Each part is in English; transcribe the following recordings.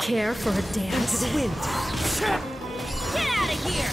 care for a dance? Into the wind. Get out of here!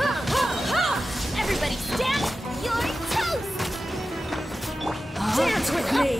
Ha, ha, ha! Everybody stand! You're toast! Dance with me!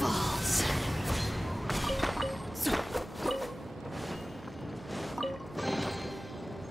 Falls.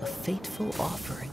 A fateful offering.